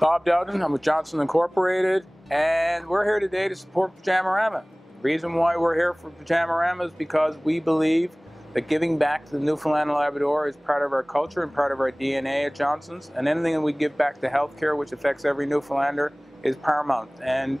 Bob Dowden, I'm with Johnson Incorporated, and we're here today to support Pajamarama. The reason why we're here for Pajamarama is because we believe that giving back to the Newfoundland and Labrador is part of our culture and part of our DNA at Johnson's, and anything that we give back to healthcare, which affects every Newfoundlander, is paramount. And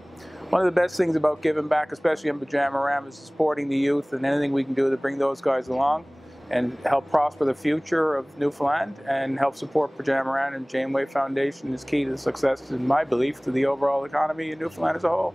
one of the best things about giving back, especially on Pajamarama, is supporting the youth and anything we can do to bring those guys along and help prosper the future of Newfoundland and help support Pajamarama and Janeway Foundation is key to the success, in my belief, to the overall economy in Newfoundland as a whole.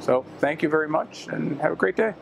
So thank you very much and have a great day.